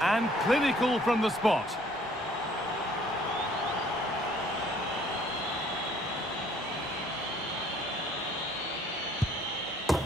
And clinical from the spot.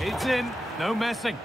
It's in, no messing.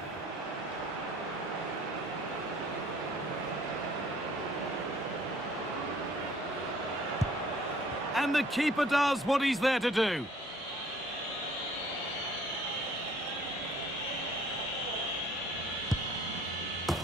And the keeper does what he's there to do.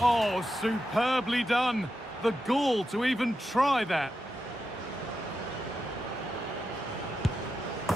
Oh, superbly done. The gall to even try that.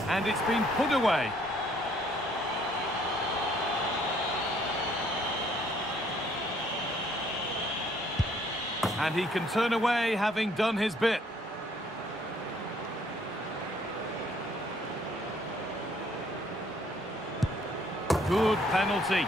And it's been put away. And he can turn away having done his bit. Good penalty.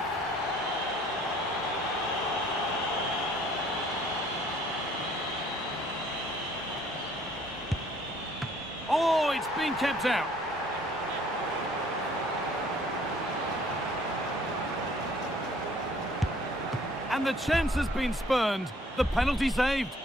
Oh, it's been kept out. And the chance has been spurned. The penalty saved.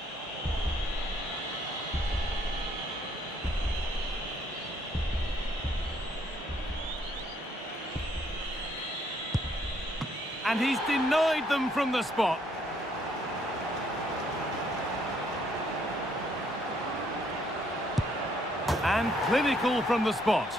And he's denied them from the spot. And clinical from the spot.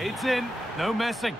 It's in, no messing.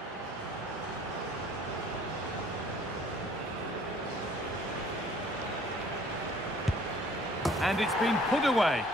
And it's been put away.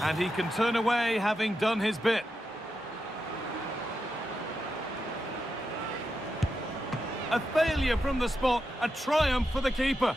And he can turn away having done his bit. A failure from the spot, a triumph for the keeper.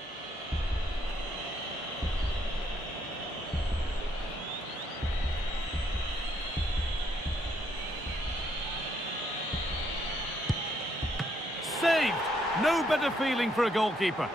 Saved! No better feeling for a goalkeeper.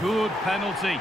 Good penalty.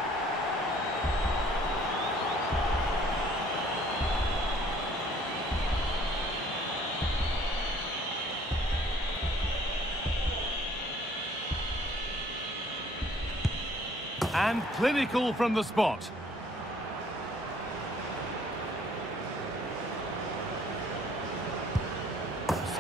And clinical from the spot.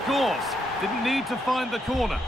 Scores. Didn't need to find the corner.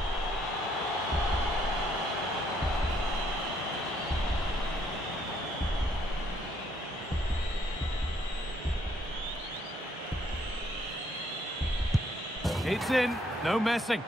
It's in. No messing.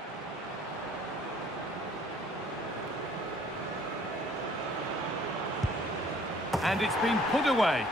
And it's been put away.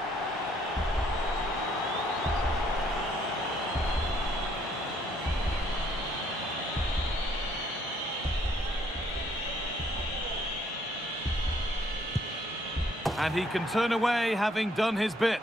And he can turn away having done his bit.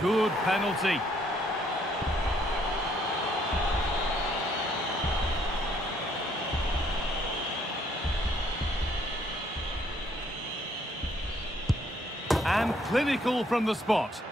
Good penalty. And clinical from the spot.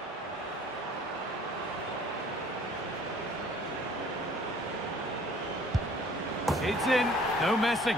It's in, no messing.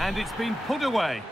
And it's been put away.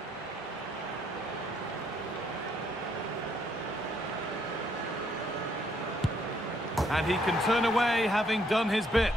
And he can turn away having done his bit.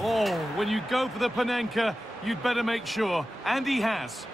Oh, when you go for the Panenka, you'd better make sure. And he has.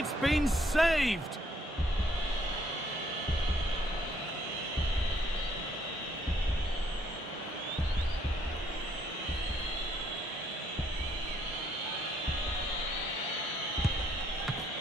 It's been saved.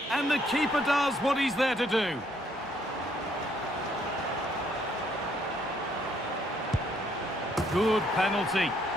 And the keeper does what he's there to do. Good penalty.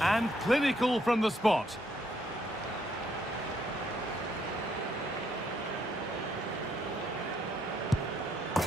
And clinical from the spot.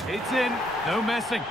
It's in, no messing.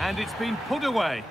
And it's been put away.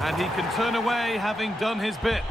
And he can turn away having done his bit.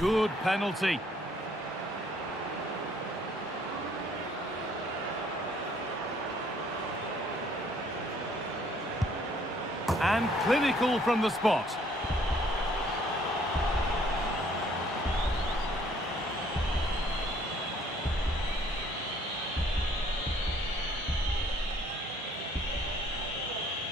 Good penalty. And clinical from the spot.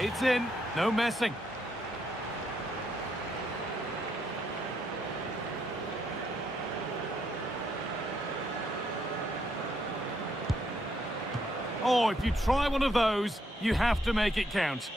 It's in, no messing. Oh, if you try one of those, you have to make it count.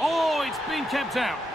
Oh, it's been kept out.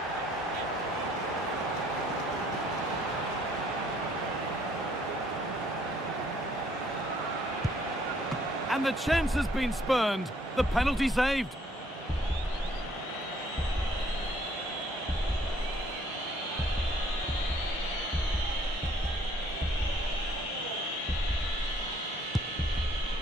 And the chance has been spurned. The penalty saved.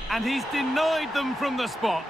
And he's denied them from the spot.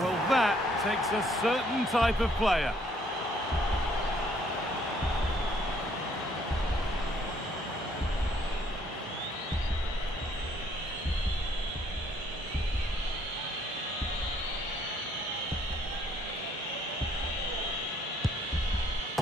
Well, that takes a certain type of player.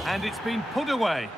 And it's been put away.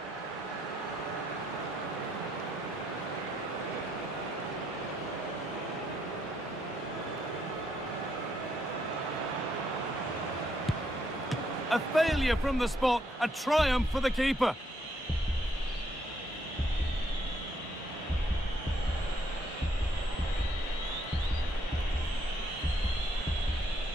A failure from the spot, a triumph for the keeper.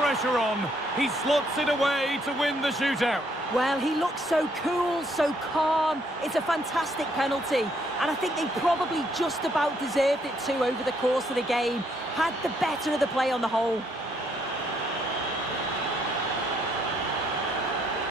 Pressure on, he slots it away to win the shootout. Well, he looks so cool, so calm. It's a fantastic penalty. And I think they probably just about deserved it too over the course of the game. Had the better of the play on the whole.